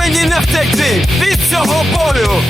звільни від цього болю.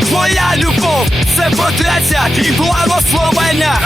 Твоя любов це прокляття і благословення.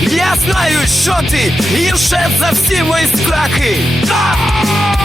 Я знаю, що ти гірше за всі мої страхи.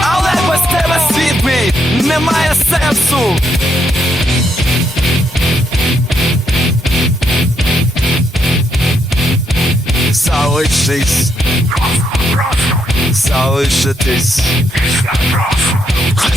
Але без тебе світ мій немає сенсу. Залишись. Залишитись.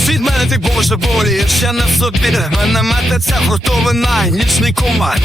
Від мене ти боже болі, ще не собі. Мене мететься гуртовина, нічний комар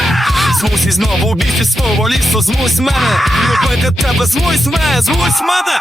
Змусь і знову бігти свого лісу Змусь мене, любити тебе, змусь мене, змусь мене.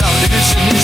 Там ти більше ніж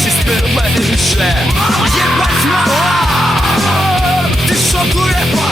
і більше. Єбать мала Ти що дурепа?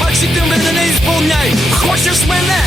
Бачи, ти мене не ісполняй. Хочеш мене?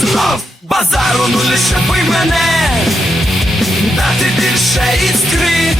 Знов базару, ну лише пий мене Дати більше іскри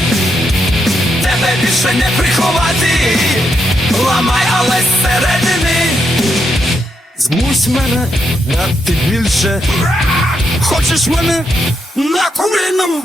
Тебе більше не приховати. Ламай, але зсередини. Змусь мене дати більше. Хочеш мене на куриному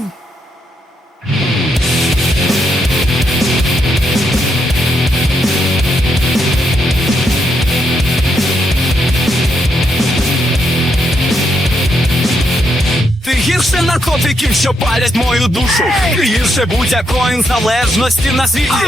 гірше наркотиків, що палять мою душу. Гірше будь-якої залежності на світі.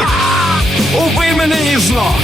Убий мене ніжно.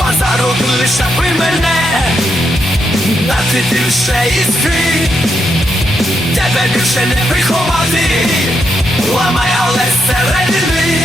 Базару ти лише бий мене. Дати більше іскри. Тебе більше не приховати. Ламай, але зсередини.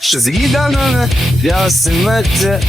Що з'їдане, я симеться,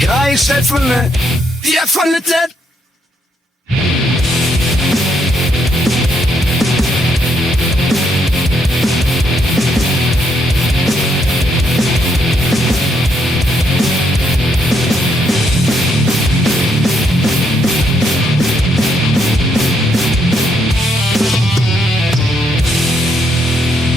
край шефене, я фанетет.